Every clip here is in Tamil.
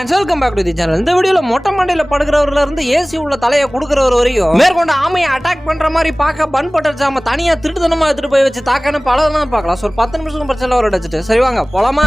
Friends welcome back to the channel இந்த வீடியோவில் மொட்டை மண்டையில படுக்கிறவர்ல இருந்து ஏசி உள்ள தலையை கொடுக்குறவர் வரையும் மேற்கொண்டு ஆமையை அட்டாக் பண்ணுற மாதிரி பார்க்க பன் பட்டர் ஜாம தனியாக திருட்டுத்தனமாக எடுத்துகிட்டு போய் வச்சு தாக்கான பலதான் பார்க்கலாம். ஸோ ஒரு பத்து நிமிஷம் பிரச்சனை ஒரு அடிச்சிட்டு. சரி வாங்க போலாமா?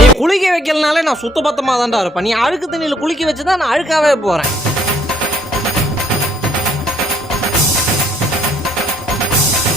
நீ குளிக்க வைக்கலனாலே நான் சுத்த தான்டா இருப்பேன். நீ அழுக்கு தண்ணியில் குளிக்க வச்சு தான் நான் அழுக்காவே போகிறேன்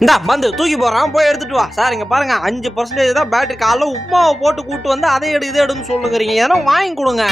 இந்தா வந்து தூக்கி போறான் போய் எடுத்துட்டு வா. சார் இங்க பாருங்க அஞ்சு பர்சன்டேஜ் தான் பேட்டரி காலைல உப்புமாவை போட்டு கூட்டு வந்து அதை எடு இதை எடுன்னு சொல்லுங்கிறீங்க. ஏன்னா வாங்கி கொடுங்க.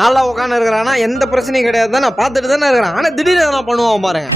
நல்லா உட்காந்து இருக்கிறானா எந்த பிரச்சனையும் கிடையாது தான். நான் பார்த்துட்டு தானே இருக்கிறேன். ஆனால் திடீர்னு நான் பண்ணுவான் பாருங்க.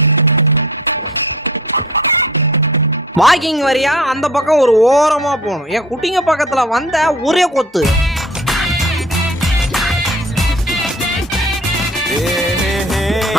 வாக்கிங் வரியா? அந்த பக்கம் ஒரு ஓரமாக போகணும். என் குட்டிங்க பக்கத்தில் வந்த ஒரே கொத்து.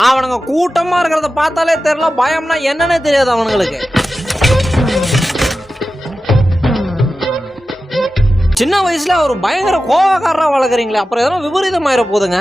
அவனுங்க கூட்டமா இருக்கிறத பார்த்தாலே தெரியல பயம்னா என்னன்னே தெரியாது அவனுங்களுக்கு. சின்ன வயசுல ஒரு பயங்கர கோவக்காரரா வளர்க்குறீங்களே அப்புறம் எதனா விபரீதமாயிர போதுங்க?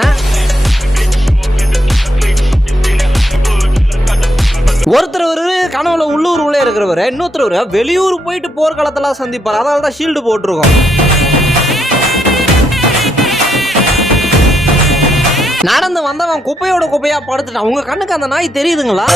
ஒருத்தர் ஒரு கனவுல உள்ளூர் உள்ளே இருக்கிறவர் இன்னொருத்தர் வெளியூர் போயிட்டு போர்க்களத்தெல்லாம் சந்திப்பார் அதனால தான் ஷீல்டு போட்டிருக்கோம். நடந்து வந்தவன் குப்பையோட குப்பையா படுத்துட்டான். உங்க கண்ணுக்கு அந்த நாய் தெரியுதுங்களா?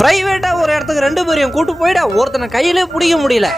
பிரைவேட்டா ஒரு இடத்துக்கு ரெண்டு பேரையும் கூட்டு போயிட. ஒருத்தனை கையிலே பிடிக்க முடியல.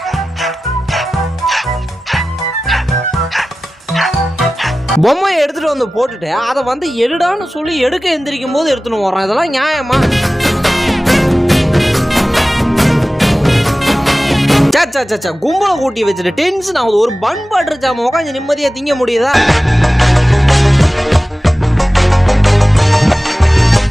பொம்மையை எடுத்துட்டு வந்து போட்டுட்டு அதை வந்து எடுடான்னு சொல்லி எடுக்க எந்திரிக்கும் போது எடுத்துன்னு வர்றான் இதெல்லாம் நியாயமா? அச்சா அச்சா கும்பலை கூட்டி வச்சுட்டு டென்ஷன் ஆகுது. ஒரு பன் பட்டர் ஜாம உட்காந்து நிம்மதியா திங்க முடியுதா?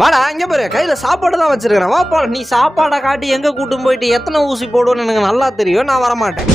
வாடா அங்கே பாரு. கையில சாப்பாடு தான் வச்சிருக்கிறேன். வாப்பா நீ சாப்பாடை காட்டி எங்க கூட்டும் போயிட்டு எத்தனை ஊசி போடுவோன்னு எனக்கு நல்லா தெரியும். நான் வரமாட்டேன்.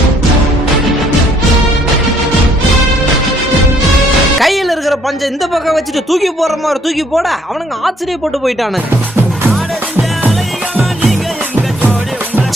கையில் இருக்கிற பஞ்சை இந்த பக்கம் வச்சுட்டு தூக்கி போடுற மாதிரி தூக்கி போட. அவனுங்க ஆச்சரியப்பட்டு போயிட்டானுங்க.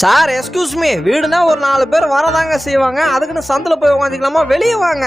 சார் எஸ்கியூஸ் மீ வீடுனா ஒரு நாலு பேர் வரதாங்க செய்வாங்க. அதுக்குன்னு சந்தில் போய் உட்காந்துக்கலாமா வெளியே வாங்க.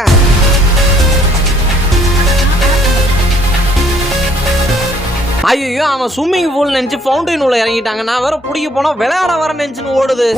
ஐயோ அவன் ஸ்விம்மிங் பூல் நினைச்சு ஃபவுண்டைன் உள்ள இறங்கிட்டாங்க. நான் வேற பிடிக்க போனா விளையாட வர நினைச்சுன்னு ஓடுது.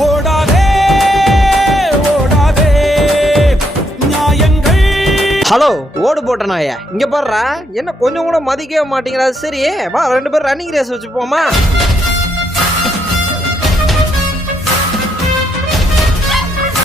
ஹலோ ஓடு போட்ட நாயா. இங்க பாருடா. என்ன கொஞ்சம் கூட மதிக்கவே மாட்டேங்கிறா சரி வா ரெண்டு பேரும் ரன்னிங் ரேஸ் வச்சு போமா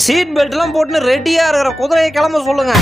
சீட் பெல்ட் எல்லாம் போட்டுன்னு ரெடியா இருக்கிற குதிரையை கிளம்ப சொல்லுங்க.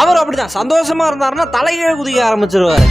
அவர் அப்படிதான். சந்தோஷமா இருந்தாருன்னா தலைகீழ குதிக்க ஆரம்பிச்சிருவாரு.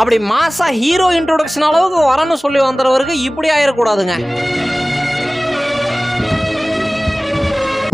அப்படி மாசா ஹீரோ இன்ட்ரோடக்ஷன் அளவுக்கு வரணும்னு சொல்லி வந்தவருக்கு இப்படி ஆயிடக்கூடாதுங்க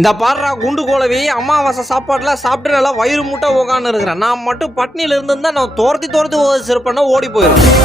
இந்த பாடுறா குண்டு கோலவி அமாவாசை சாப்பாடுலாம் சாப்பிட்டு நல்லா வயிறு மூட்டை உக்காந்து இருக்கிறேன். நான் மட்டும் பட்னியில இருந்திருந்தா நான் துரத்தி துரத்தி சிறப்பண்ணா ஓடி போயிருக்கேன்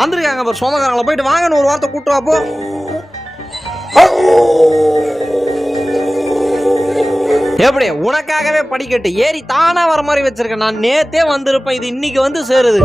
வந்திருக்காங்க பாரு சொந்தக்காரங்களை போயிட்டு வாங்கன்னு ஒரு வார்த்தை கூட்டு வாப்போ எப்படி? உனக்காகவே படிக்கட்டு. ஏறி தானா வர மாதிரி வச்சிருக்கேன். நான் நேத்தே வந்திருப்பேன். இது இன்னைக்கு வந்து சேருது.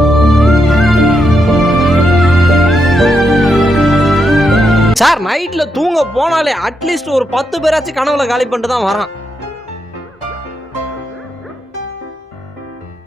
சார் நைட்ல தூங்க போனாலே அட்லீஸ்ட் ஒரு பத்து பேராச்சும் கனவுல காலி பண்ணிட்டு தான் வரான்.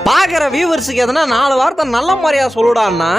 பாக்குற வியூவர்ஸுக்கு எதனா நாலு வார்த்தை நல்ல மாதிரியா சொல்லுடான்னா?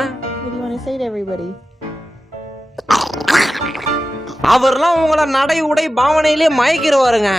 அவர்லாம் உங்களை நடை உடை பாவனையிலே மயக்கிடுவாருங்க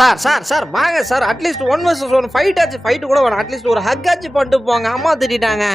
சார் சார் சார் வாங்க sir. At least one versus one fight ஆச்சு ஃபைட் கூட வேணாம். அட்லீஸ்ட் ஒரு ஹக் ஆச்சு பண்ணிட்டு போங்க. அம்மா திட்டாங்க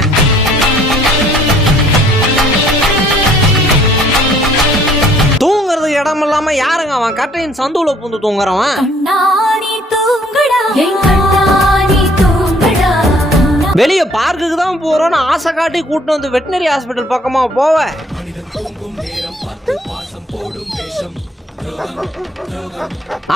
தூங்குறதுக்கு இடம் இல்லாம யாருங்க அவன்? கட்டையின் சந்துல பூந்து தூங்குறவன்? வெளியே பார்க்குக்கு தான் போறோம்னு ஆசை காட்டி கூட்டு வந்து வெட்டினரி ஹாஸ்பிட்டல் பக்கமா போவ.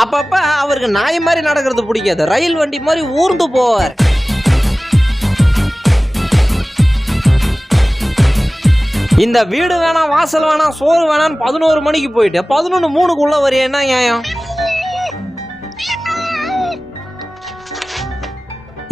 அப்பப்ப அவருக்கு நாய் மாதிரி நடக்கிறது பிடிக்காது. ரயில் வண்டி மாதிரி ஊர்ந்து போவார். இந்த வீடு வேணாம் வாசல் வேணாம் சோறு வேணாம்னு பதினோரு மணிக்கு போயிட்டு பதினொன்று மூணுக்குள்ள வரைய என்ன நியாயம்?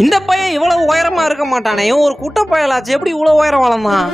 இந்த பையன் இவ்வளவு உயரமா இருக்க மாட்டானே ஒரு குட்ட பயலாச்சு எப்படி இவ்வளவு உயரம் வளர்ந்தான்?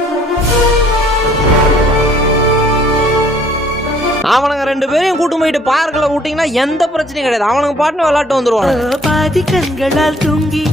அவனுங்க ரெண்டு பேரையும் கூட்டு போயிட்டு பார்க்கில் விட்டீங்கன்னா எந்த பிரச்சனையும் கிடையாது. அவனுங்க பாட்டுன்னு விளையாட்டு வந்துருவாங்க பாதி கண்களால் தூங்கி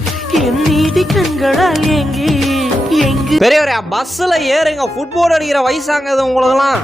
என் நீதி கண்களால் ஏங்கி எங்கு பெரியவரே பஸ்ஸில் ஏறுங்க. ஃபுட்போர்டு அடிக்கிற வயசாங்கது உங்களுக்குலாம்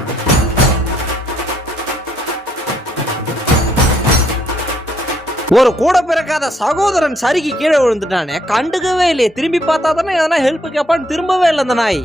ஒரு கூட பிறக்காத சகோதரன் சரிக்கு கீழே விழுந்துட்டானே. கண்டுக்கவே இல்லையே. திரும்பி பார்த்தா தானே எதனா ஹெல்ப் கேட்பான்னு திரும்பவே இல்லை அந்த நாய்.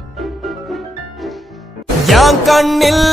என் கண்ணில்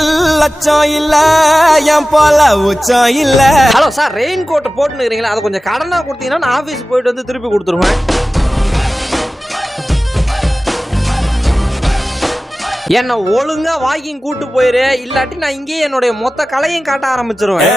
லட்சம் இல்ல என் போல உச்சம் இல்ல. ஹலோ சார் ரெயின் கோட் போட்டுன்னு அதை கொஞ்சம் கடனா கொடுத்தீங்கன்னா நான் ஆஃபீஸ் போயிட்டு வந்து திருப்பி கொடுத்துருவேன். என்ன ஒழுங்கா வாக்கிங் கூட்டு போயிரு இல்லாட்டி நான் இங்கேயே என்னுடைய மொத்த கலையும் காட்ட ஆரம்பிச்சிருவேன்.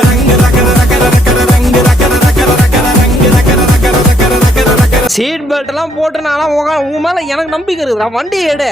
சீட் பெல்ட் எல்லாம் போட்டு நான் உங்க மேல எனக்கு நம்பிக்கை இருக்குதா வண்டி எடு.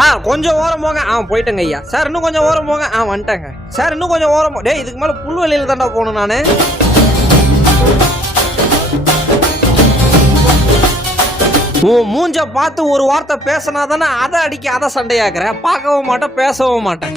சார் கொஞ்சம் ஓரம் போங்க. ஆ போயிட்டேங்க ஐயா. சார் இன்னும் கொஞ்சம் ஓரம் போங்க. ஆ வந்துட்டேங்க. சார் இன்னும் கொஞ்சம் ஓரம் டே இதுக்கு மேல புல்வெளியில தாண்டா போகணும் நான். உன் மூஞ்ச பார்த்து ஒரு வார்த்தை பேசினா தானே அதை அடிக்க அதை சண்டையாக்குற. பார்க்கவும் மாட்டேன் பேசவும் மாட்டேன்.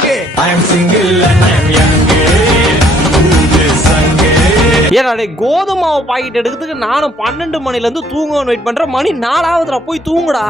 ஏன்னா கோதுமாவை பாக்கெட் எடுக்கிறதுக்கு நானும் பன்னெண்டு மணில இருந்து தூங்கணும்னு வெயிட் பண்ணுறேன் மணி நாலாவதுல போய் தூங்குடா.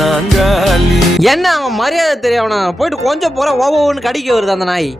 நாங்காலி. என்ன அவன் மரியாதை தெரியவனா போயிட்டு கொஞ்சம் போற ஓவோன்னு கடிக்க வருது அந்த நாய்.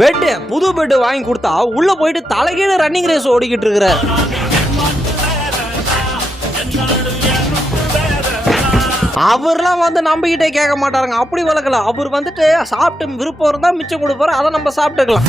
பெட் புது பெட் வாங்கி கொடுத்தா உள்ள போயிட்டு தலைகீழ ரன்னிங் ரேஸ் ஓடிக்கிட்டு இருக்கிறார் அவர்லாம் வந்து நம்பிக்கிட்டே கேட்க மாட்டாருங்க. அப்படி வளர்க்கல. அவர் வந்துட்டு சாப்பிட்டு விருப்பம் இருந்தா மிச்சம் கொடுப்பாரு. அதை நம்ம சாப்பிட்டுக்கலாம்.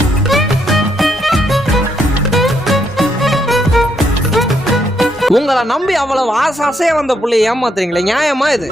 உங்களை நம்பி அவ்வளவு ஆசை வந்த பிள்ளைய ஏமாத்துறீங்களே நியாயமா இது?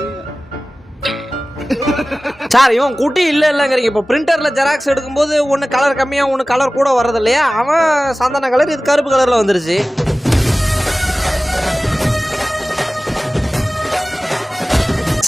சார் இவன் குட்டி இல்லை இல்லைங்கிறீங்க. இப்போ பிரிண்டரில் ஜெராக்ஸ் எடுக்கும்போது ஒன்று கலர் கம்மியாக ஒன்று கலர் கூட வர்றது இல்லையா? அவன் சந்தன கலர் இது கருப்பு கலரில் வந்துருச்சு.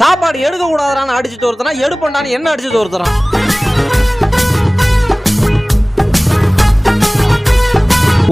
சாப்பாடு எடுக்க கூடாதான்னு அடிச்சு தோர்த்தனா எடுப்பண்டான்னு என்ன அடிச்சு தோர்த்துறான்?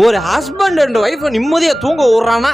ஒரு ஹஸ்பண்ட் அண்ட் ஒய்ஃப் நிம்மதியா தூங்க விடுறானா?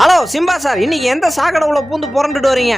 ஹலோ சிம்பா சார் இன்னைக்கு எந்த சாக்கடவுல பூந்து புரண்டுட்டு வரீங்க?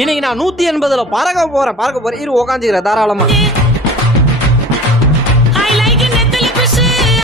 இன்னைக்கு நான் நூத்தி எண்பதுல பறக்க போறேன். பறக்க போறேன். இரு உக்காந்துக்கிறேன் தாராளமா.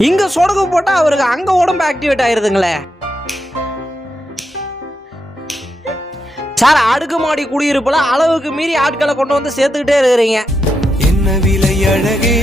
இங்க சொடக்கு போட்டா அவருக்கு அங்க உடம்பு ஆக்டிவேட் ஆயிருதுங்களே. சார் அடுக்குமாடி குடியிருப்புல அளவுக்கு மீறி ஆட்களை கொண்டு வந்து சேர்த்துக்கிட்டே இருக்கிறீங்க. என்ன விலை அழகே?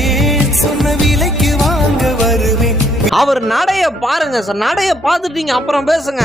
சொன்ன விலைக்கு வாங்க வருவேன். அவர் நடைய பாருங்க சார் நடைய பார்த்துட்டீங்க அப்புறம் பேசுங்க.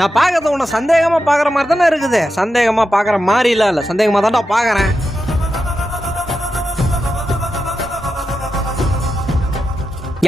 நான் பார்க்கறது உன்னை சந்தேகமா பார்க்குற மாதிரி தானே இருக்குது. சந்தேகமா பார்க்குற மாதிரி இல்லை இல்லை சந்தேகமா தான்டா பார்க்குறேன்.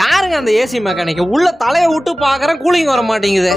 யாருங்க அந்த ஏசி மெக்கானிக் உள்ள தலையை விட்டு பார்க்குறேன் கூலிங் வர மாட்டேங்குது.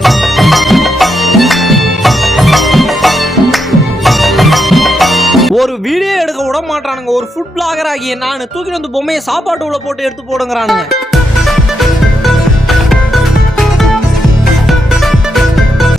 ஒரு வீடியோ எடுக்க விட மாட்டானுங்க. ஒரு ஃபுட் பிளாகர் ஆகிய நான் தூக்கிட்டு வந்து பொம்மையை சாப்பாட்டு உள்ள போட்டு எடுத்து போடுங்கிறானுங்க.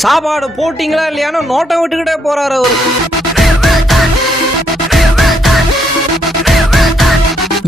சாப்பாடு போட்டிங்களா இல்லையானோ நோட்டம் விட்டுக்கிட்டே போறாரு ஒரு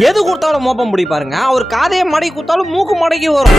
எது கொடுத்தாலும் மோப்பம் பிடி பாருங்க. அவர் காதையை மடக்கி கொடுத்தாலும் மூக்கு மடக்கி வரும்.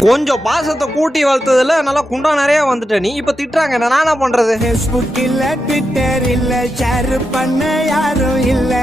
கொஞ்சம் பாசத்தை கூட்டி வளர்த்ததுல நல்லா குண்டா நிறைய வந்துட்ட நீ. இப்ப திட்டுறாங்க நான் என்ன பண்றது? ஃபேஸ்புக் இல்ல ட்விட்டர் இல்ல ஷேர் பண்ண யாரும் இல்லை.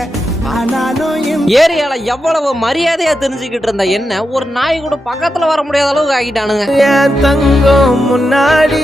ஏரியால எவ்வளவு மரியாதையா தெரிஞ்சுக்கிட்டு இருந்த என்ன? ஒரு நாய் கூட பக்கத்துல வர முடியாத அளவுக்கு ஆகிட்டானுங்க என் தங்கம் முன்னாடி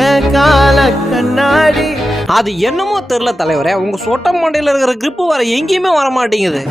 என் கால கண்ணாடி. அது என்னமோ தெரியல தலைவரே உங்க சொட்ட மண்டையில இருக்கிற grip வர எங்கேயுமே வர மாட்டேங்குது